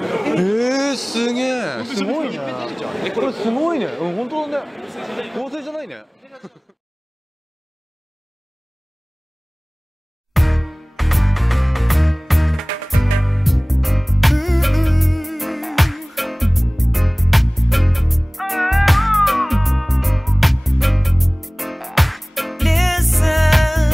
えー、すげえ。すごいね。これすごいね。うん本当だね。合成じゃないね。